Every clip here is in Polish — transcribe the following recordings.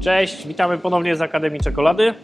Cześć, witamy ponownie z Akademii Czekolady.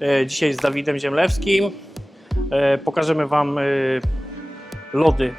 E, Dzisiaj z Dawidem Ziemlewskim. E, Pokażemy Wam e, lody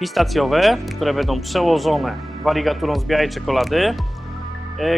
pistacjowe, które będą przełożone warigaturą z białej czekolady,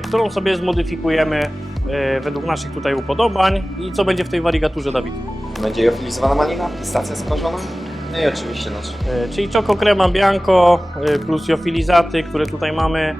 którą sobie zmodyfikujemy według naszych tutaj upodobań. I co będzie w tej warigaturze, Dawid? Będzie jofilizowana malina, pistacja smażona. No i oczywiście nasz Czyli czoko crema bianco plus jofilizaty, które tutaj mamy,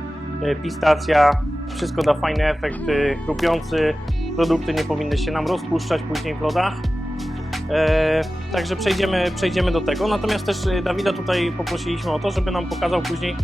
pistacja, wszystko da fajny efekt e, chrupiący. Produkty nie powinny się nam rozpuszczać później w lodach. E, Także przejdziemy, przejdziemy do tego. Natomiast też e, Dawida tutaj poprosiliśmy o to, żeby nam pokazał później e,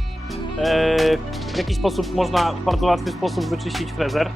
w jaki sposób można w bardzo łatwy sposób wyczyścić frezer.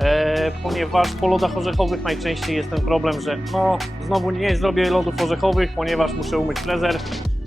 E, ponieważ po lodach orzechowych najczęściej jest ten problem, że no znowu nie zrobię lodów orzechowych, ponieważ muszę umyć frezer,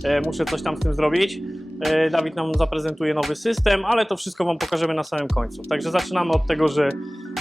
e, muszę coś tam z tym zrobić. E, Dawid nam zaprezentuje nowy system, ale to wszystko Wam pokażemy na samym końcu. Także zaczynamy od tego, że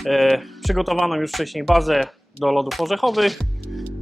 e, przygotowano już wcześniej bazę do lodów orzechowych.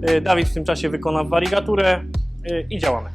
E, Dawid w tym czasie wykona warigaturę i działamy.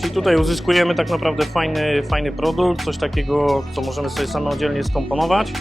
Czyli tutaj uzyskujemy tak naprawdę fajny, fajny produkt, coś takiego, co możemy sobie samodzielnie skomponować.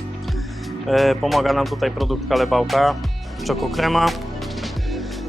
Pomaga nam tutaj produkt kalebałka, czekokrema,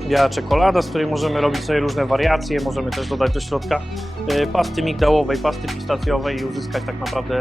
biała czekolada, z której możemy robić sobie różne wariacje, możemy też dodać do środka e, pasty migdałowej, pasty pistacjowej i uzyskać tak naprawdę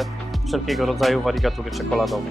wszelkiego rodzaju warigatury czekoladowe.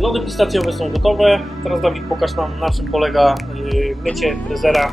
Lody pistacjowe są gotowe. Teraz Dawid pokaż nam na czym polega e, mycie frezera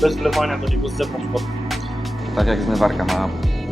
bez wlewania do niego z zewnątrz wody. tak jak zmywarka ma,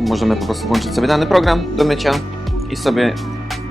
możemy po prostu włączyć sobie dany program do mycia i sobie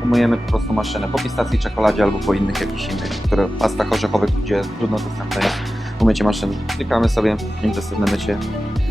umyjemy po prostu maszynę po pistacji, czekoladzie albo po innych jakichś innych, które pastach orzechowych, gdzie trudno dostępne jest umycie maszyn. Klikamy sobie intensywne mycie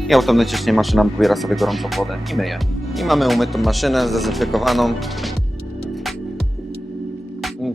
i automatycznie maszyna pobiera sobie gorącą wodę i myje. I mamy umytą maszynę, zdezynfekowaną.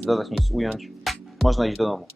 Dodać, nic ująć. Można iść do domu.